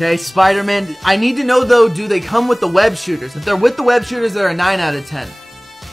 Okay, Spider-Man. I need to know though, do they come with the web shooters? If they're with the web shooters, they're a 9 out of 10.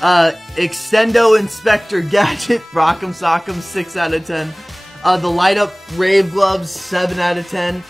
Uh, Extendo Inspector Gadget, Rock'em Sock'em, 6 out of 10. Uh, the light up rave gloves, 7 out of 10.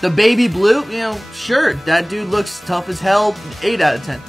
The baby blue, you know, sure, that dude looks tough as hell, 8 out of 10.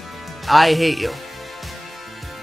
I hate you.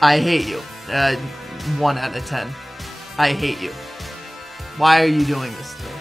I hate you. Uh, 1 out of 10. I hate you. Why are you doing this to me?